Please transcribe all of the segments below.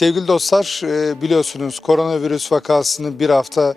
Sevgili dostlar e, biliyorsunuz koronavirüs vakasını bir hafta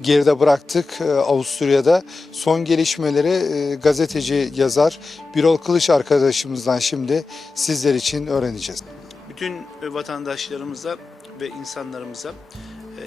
geride bıraktık e, Avusturya'da. Son gelişmeleri e, gazeteci yazar Birol Kılıç arkadaşımızdan şimdi sizler için öğreneceğiz. Bütün vatandaşlarımıza ve insanlarımıza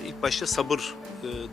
ilk başta sabır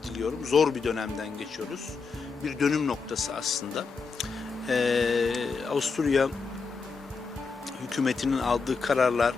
diliyorum. Zor bir dönemden geçiyoruz. Bir dönüm noktası aslında. Avusturya hükümetinin aldığı kararlar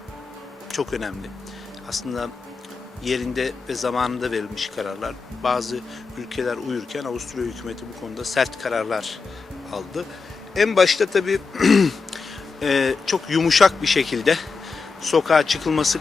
çok önemli. Aslında yerinde ve zamanında verilmiş kararlar. Bazı ülkeler uyurken Avusturya hükümeti bu konuda sert kararlar aldı. En başta tabii e, çok yumuşak bir şekilde sokağa çıkılması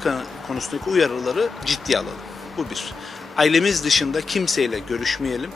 konusundaki uyarıları ciddiye alalım. Bu bir. Ailemiz dışında kimseyle görüşmeyelim.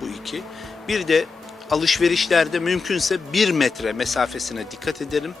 Bu iki. Bir de alışverişlerde mümkünse bir metre mesafesine dikkat edelim.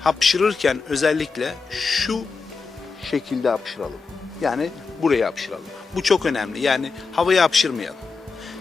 Hapşırırken özellikle şu şekilde hapşıralım. Yani buraya hapşıralım. Bu çok önemli. Yani havaya hapşırmayalım.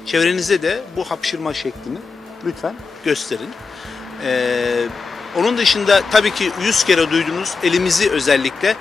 Çevrenize de bu hapşırma şeklini lütfen gösterin. Ee, onun dışında tabii ki 100 kere duydunuz elimizi özellikle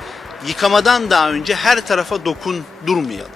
yıkamadan daha önce her tarafa dokundurmayalım.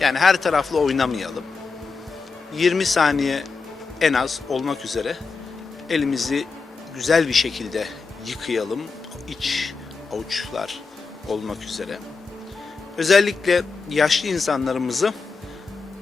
Yani her taraflı oynamayalım. 20 saniye en az olmak üzere elimizi güzel bir şekilde yıkayalım. İç avuçlar olmak üzere. Özellikle yaşlı insanlarımızı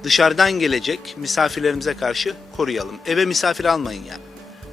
dışarıdan gelecek misafirlerimize karşı koruyalım. Eve misafir almayın yani.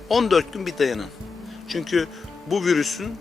14 gün bir dayanın. Çünkü bu virüsün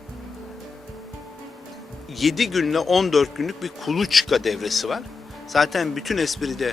7 günle 14 günlük bir kuluçka devresi var. Zaten bütün espri de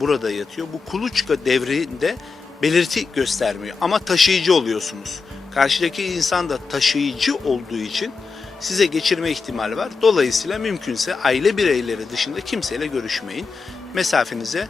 burada yatıyor. Bu kuluçka devrinde belirti göstermiyor ama taşıyıcı oluyorsunuz. Karşıdaki insan da taşıyıcı olduğu için size geçirme ihtimali var. Dolayısıyla mümkünse aile bireyleri dışında kimseyle görüşmeyin. Mesafenize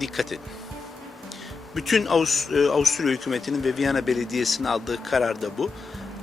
dikkat edin. Bütün e, Avusturya hükümetinin ve Viyana Belediyesi'nin aldığı karar da bu.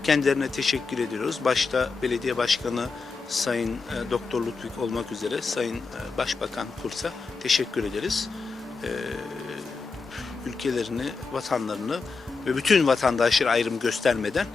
Kendilerine teşekkür ediyoruz. Başta belediye başkanı Sayın e, Doktor Ludwig olmak üzere Sayın e, Başbakan Kurz'a teşekkür ederiz. Ülkelerini, vatanlarını ve bütün vatandaşları ayrım göstermeden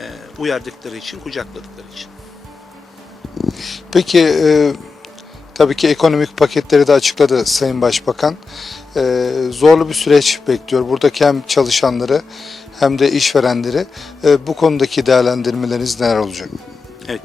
e, uyardıkları için, kucakladıkları için. Peki e, tabii ki ekonomik paketleri de açıkladı Sayın Başbakan. E, zorlu bir süreç bekliyor. Buradaki hem çalışanları hem de işverenleri. E, bu konudaki değerlendirmeleriniz neler olacak? Evet.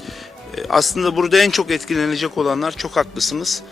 E, Aslında burada en çok etkilenecek olanlar çok haklısınız.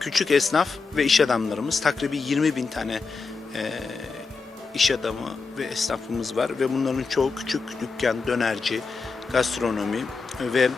Küçük esnaf ve iş adamlarımız. Takribi 20 bin tane e, iş adamı ve esnafımız var. Ve bunların çoğu küçük dükkan, dönerci, gastronomi ve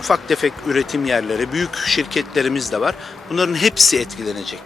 ufak tefek üretim yerleri, büyük şirketlerimiz de var. Bunların hepsi etkilenecek.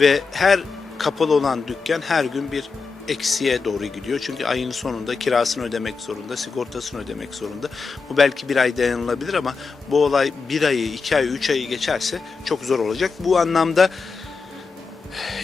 Ve her kapalı olan dükkan her gün bir eksiye doğru gidiyor. Çünkü ayın sonunda kirasını ödemek zorunda, sigortasını ödemek zorunda. Bu belki bir ay dayanılabilir ama bu olay bir ayı, iki ayı, üç ayı geçerse çok zor olacak. Bu anlamda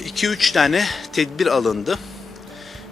2-3 tane tedbir alındı.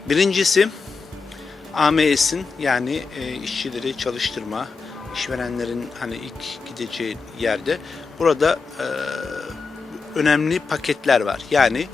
Birincisi AMS'in yani e, işçileri çalıştırma, işverenlerin hani ilk gideceği yerde burada e, önemli paketler var. Yani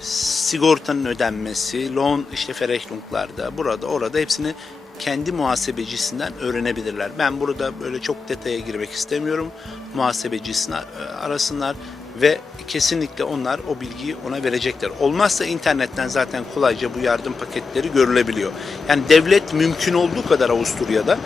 sigortanın ödenmesi, loan işte Verrechnung'larda burada orada hepsini kendi muhasebecisinden öğrenebilirler. Ben burada böyle çok detaya girmek istemiyorum. Muhasebecisini e, arasınlar ve kesinlikle onlar o bilgiyi ona verecekler. Olmazsa internetten zaten kolayca bu yardım paketleri görülebiliyor. Yani devlet mümkün olduğu kadar Avusturya'da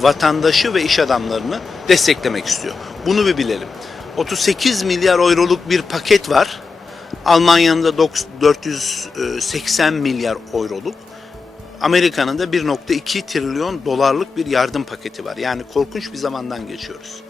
vatandaşı ve iş adamlarını desteklemek istiyor. Bunu bir bilelim. 38 milyar euroluk bir paket var. Almanya'nın da dok- 480 milyar euroluk. Amerika'nın da 1.2 trilyon dolarlık bir yardım paketi var. Yani korkunç bir zamandan geçiyoruz.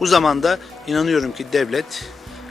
Bu zamanda inanıyorum ki devlet,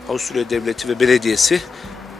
Avusturya devleti ve belediyesi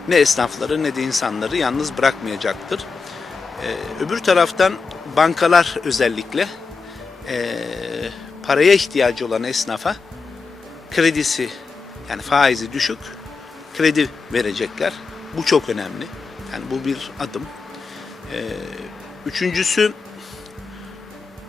ne esnafları ne de insanları yalnız bırakmayacaktır. Ee, öbür taraftan bankalar özellikle ee, paraya ihtiyacı olan esnafa kredisi yani faizi düşük kredi verecekler. Bu çok önemli. Yani bu bir adım. Ee, üçüncüsü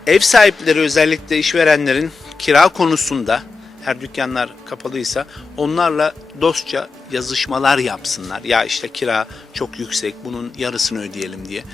ev sahipleri özellikle işverenlerin kira konusunda her dükkanlar kapalıysa onlarla dostça yazışmalar yapsınlar. Ya işte kira çok yüksek bunun yarısını ödeyelim diye.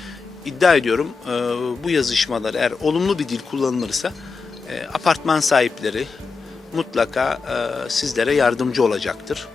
İddia ediyorum e, bu yazışmalar eğer olumlu bir dil kullanılırsa e, apartman sahipleri, mutlaka e, sizlere yardımcı olacaktır.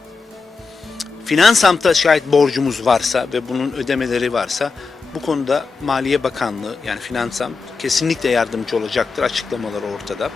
Finansamta şayet borcumuz varsa ve bunun ödemeleri varsa bu konuda Maliye Bakanlığı yani Finansam kesinlikle yardımcı olacaktır. Açıklamaları ortada.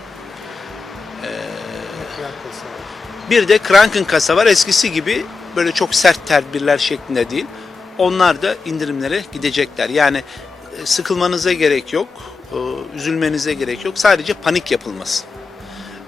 Bir de Kranken kasa var. Eskisi gibi böyle çok sert tedbirler şeklinde değil. Onlar da indirimlere gidecekler. Yani e, sıkılmanıza gerek yok, e, üzülmenize gerek yok. Sadece panik yapılması.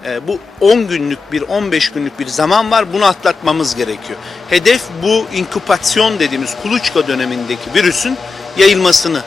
E, Bu 10 günlük bir 15 günlük bir zaman var. Bunu atlatmamız gerekiyor. Hedef bu inkübasyon dediğimiz kuluçka dönemindeki virüsün yayılmasını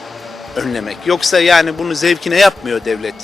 önlemek. Yoksa yani bunu zevkine yapmıyor devlet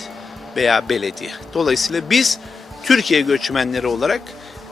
veya belediye. Dolayısıyla biz Türkiye göçmenleri olarak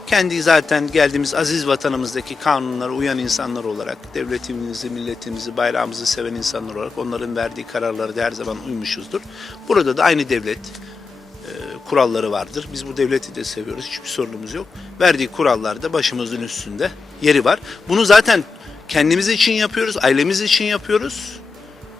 kendi zaten geldiğimiz aziz vatanımızdaki kanunlara uyan insanlar olarak devletimizi, milletimizi, bayrağımızı seven insanlar olarak onların verdiği kararlara da her zaman uymuşuzdur. Burada da aynı devlet e, kuralları vardır. Biz bu devleti de seviyoruz. Hiçbir sorunumuz yok. Verdiği kurallarda başımızın üstünde yeri var. Bunu zaten kendimiz için yapıyoruz, ailemiz için yapıyoruz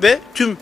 ve tüm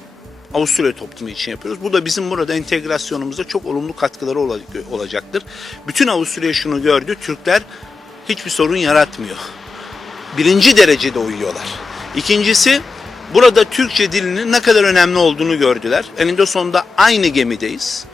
Avusturya toplumu için yapıyoruz. Bu da bizim burada entegrasyonumuzda çok olumlu katkıları ola- olacaktır. Bütün Avusturya şunu gördü, Türkler hiçbir sorun yaratmıyor. Birinci derecede uyuyorlar. İkincisi, burada Türkçe dilinin ne kadar önemli olduğunu gördüler. Eninde sonunda aynı gemideyiz.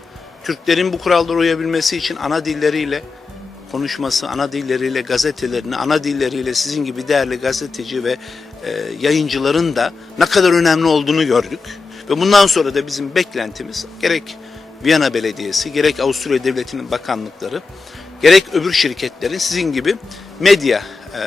Türklerin bu kurallara uyabilmesi için ana dilleriyle konuşması, ana dilleriyle gazetelerini, ana dilleriyle sizin gibi değerli gazeteci ve e, yayıncıların da ne kadar önemli olduğunu gördük. Ve bundan sonra da bizim beklentimiz gerek Viyana Belediyesi, gerek Avusturya Devleti'nin bakanlıkları, gerek öbür şirketlerin sizin gibi medya e,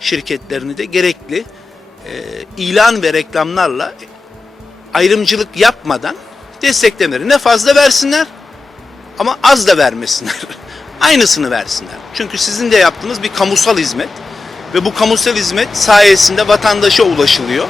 şirketlerini de gerekli e, ilan ve reklamlarla ayrımcılık yapmadan desteklemeleri ne fazla versinler ama az da vermesinler. Aynısını versinler. Çünkü sizin de yaptığınız bir kamusal hizmet ve bu kamusal hizmet sayesinde vatandaşa ulaşılıyor.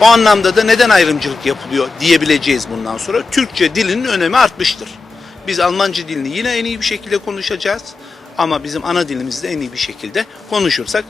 O anlamda da neden ayrımcılık yapılıyor diyebileceğiz bundan sonra. Türkçe dilinin önemi artmıştır. Biz Almanca dilini yine en iyi bir şekilde konuşacağız. Ama bizim ana dilimizde en iyi bir şekilde konuşursak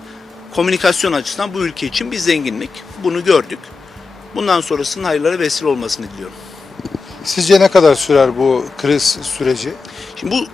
komünikasyon açısından bu ülke için bir zenginlik. Bunu gördük. Bundan sonrasının hayırlara vesile olmasını diliyorum. Sizce ne kadar sürer bu kriz süreci? Şimdi bu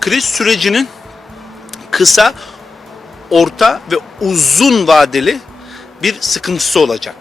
kriz sürecinin kısa, orta ve uzun vadeli bir sıkıntısı olacak.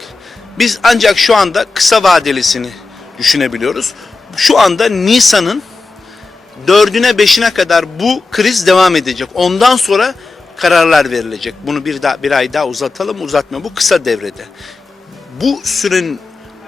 Biz ancak şu anda kısa vadelisini düşünebiliyoruz. Şu anda Nisan'ın dördüne beşine kadar bu kriz devam edecek. Ondan sonra kararlar verilecek. Bunu bir daha bir ay daha uzatalım uzatma. Bu kısa devrede. Bu sürenin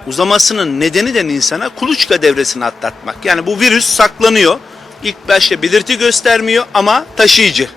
uzamasının nedeni de insana kuluçka devresini atlatmak. Yani bu virüs saklanıyor. İlk başta belirti göstermiyor ama taşıyıcı.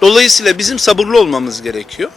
Dolayısıyla bizim sabırlı olmamız gerekiyor.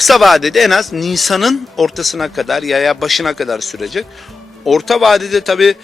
Kısa vadede en az Nisan'ın ortasına kadar ya başına kadar sürecek. Orta vadede tabii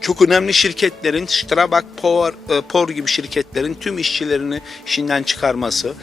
çok önemli şirketlerin, Strabag, Por, e, Por gibi şirketlerin tüm işçilerini işinden çıkarması,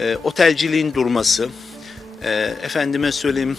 e, otelciliğin durması, e, efendime söyleyeyim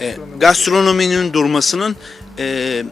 e, gastronominin durmasının e,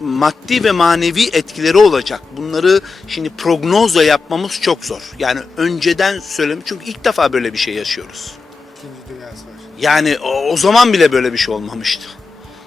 maddi ve manevi etkileri olacak. Bunları şimdi prognozla yapmamız çok zor. Yani önceden söylem çünkü ilk defa böyle bir şey yaşıyoruz. İkinci Dünya Savaşı. Yani o, o zaman bile böyle bir şey olmamıştı.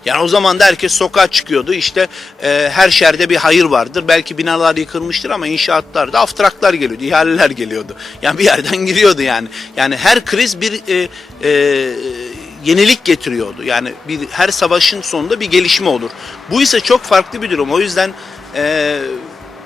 Yani o zaman da herkes sokağa çıkıyordu. İşte e, her şerde bir hayır vardır. Belki binalar yıkılmıştır ama inşaatlarda aftraklar geliyordu, ihaleler geliyordu. Yani bir yerden giriyordu yani. Yani her kriz bir e, e, yenilik getiriyordu. Yani bir her savaşın sonunda bir gelişme olur. Bu ise çok farklı bir durum. O yüzden e,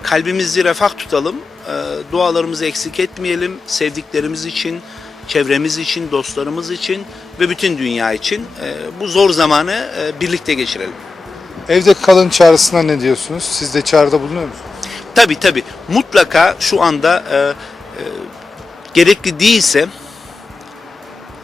kalbimizi refah tutalım. E, dualarımızı eksik etmeyelim. Sevdiklerimiz için, çevremiz için, dostlarımız için ve bütün dünya için e, bu zor zamanı e, birlikte geçirelim. Evde kalın çağrısına ne diyorsunuz? Siz de çağrıda bulunuyor musunuz? Tabi tabi mutlaka şu anda e, e, gerekli değilse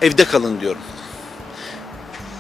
evde kalın diyorum.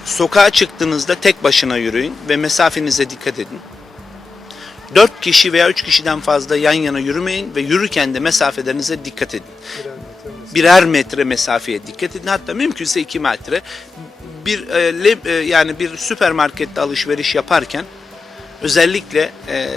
Sokağa çıktığınızda tek başına yürüyün ve mesafenize dikkat edin. Dört kişi veya üç kişiden fazla yan yana yürümeyin ve yürürken de mesafelerinize dikkat edin. birer metre mesafeye dikkat edin. Hatta mümkünse iki metre. Bir e, le- e, yani bir süpermarkette alışveriş yaparken özellikle e,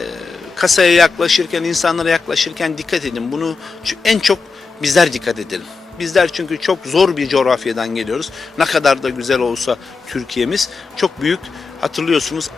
kasaya yaklaşırken, insanlara yaklaşırken dikkat edin. Bunu en çok bizler dikkat edelim. Bizler çünkü çok zor bir coğrafyadan geliyoruz. Ne kadar da güzel olsa Türkiye'miz çok büyük. Hatırlıyorsunuz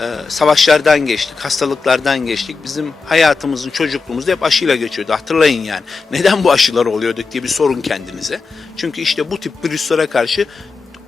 e, savaşlardan geçtik, hastalıklardan geçtik. Bizim hayatımızın, çocukluğumuzda hep aşıyla geçiyordu. Hatırlayın yani. Neden bu aşılar oluyorduk diye bir sorun kendinize. Çünkü işte bu tip virüslere karşı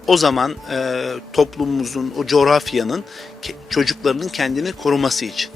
o zaman e, toplumumuzun, o coğrafyanın çocuklarının kendini koruması için.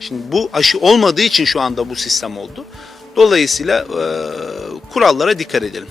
Şimdi bu aşı olmadığı için şu anda bu sistem oldu. Dolayısıyla e, kurallara dikkat edelim.